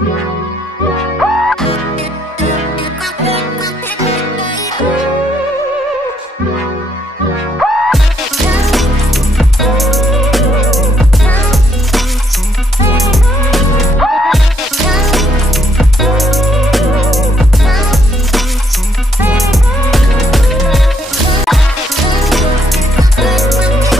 Magandang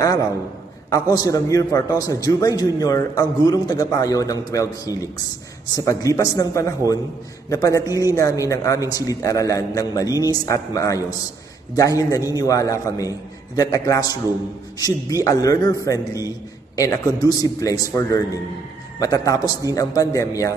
araw. Ako si Ramir Partosa Jubay Jr., ang gurong tagapayo ng 12 Helix. Sa paglipas ng panahon, napanatili namin ang aming silid-aralan ng malinis at maayos dahil naniniwala kami that a classroom should be a learner-friendly and a conducive place for learning. Matatapos din ang pandemya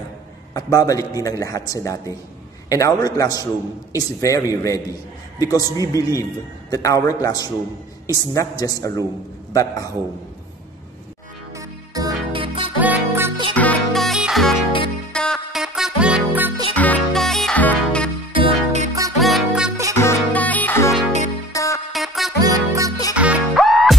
at babalik din ang lahat sa dati. And our classroom is very ready because we believe that our classroom is not just a room, but a home.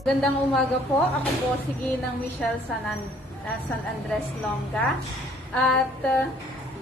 Gandang umaga po. Ako po si Ginang Michelle San, An- uh, San Andres Longa. At uh,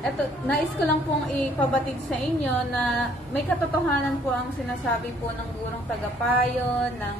eto, nais ko lang pong ipabatid sa inyo na may katotohanan po ang sinasabi po ng gurong tagapayo ng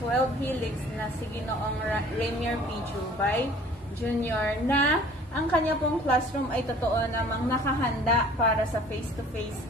12 Helix na si Ginoong Ra- Ramier P. Jubay Jr. na ang kanya pong classroom ay totoo namang nakahanda para sa face-to-face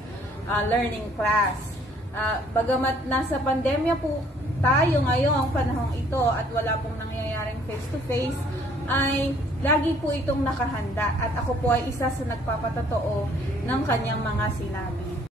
uh, learning class. Ah, bagamat nasa pandemya po tayo ngayong panahong ito at wala pong nangyayaring face-to-face, ay lagi po itong nakahanda at ako po ay isa sa nagpapatotoo ng kanyang mga sinabi.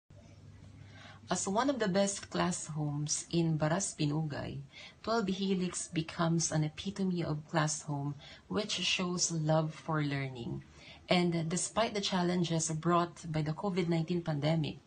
As one of the best class homes in Baras Pinugay, 12 Helix becomes an epitome of class home which shows love for learning. And despite the challenges brought by the COVID-19 pandemic,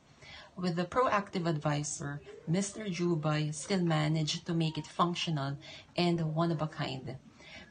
with the proactive advisor, Mr. Jubay still managed to make it functional and one of a kind.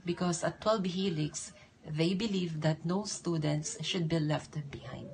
Because at 12 Helix, they believe that no students should be left behind.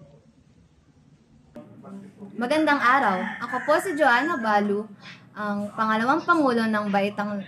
Magandang araw. Ako po si Joanna Balu, ang pangalawang pangulo ng Baitang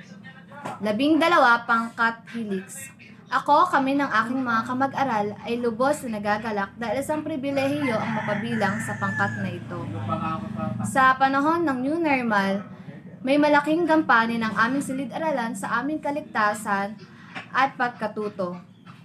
Labing Dalawa Pangkat Helix. Ako, kami ng aking mga kamag-aral ay lubos na nagagalak dahil isang pribilehiyo ang mapabilang sa pangkat na ito. Sa panahon ng New Normal, may malaking gampanin ng aming silid-aralan sa aming kaligtasan at pagkatuto.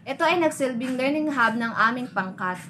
Ito ay nagsilbing learning hub ng aming pangkat.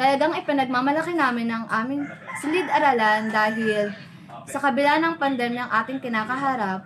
Talagang ipinagmamalaki namin ang aming silid-aralan dahil sa kabila ng pandemyang ating kinakaharap,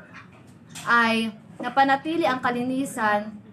ay napanatili ang kalinisan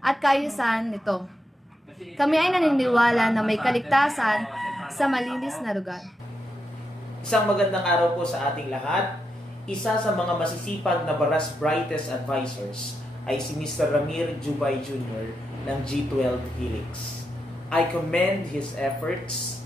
at kaayusan nito. Kami ay naniniwala na may kaligtasan sa malinis na lugar. Isang magandang araw po sa ating lahat. Isa sa mga masisipag na Baras Brightest Advisors ay si Mr. Ramir Jubay Jr. ng G12 Helix. I commend his efforts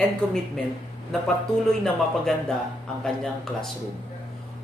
and commitment na patuloy na mapaganda ang kanyang classroom.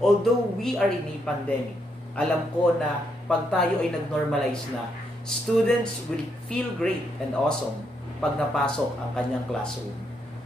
Although we are in a pandemic, alam ko na pag tayo ay nag-normalize na, students will feel great and awesome pag napasok ang kanyang classroom.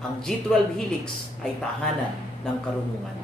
Ang G12 Helix ay tahanan ng karunungan.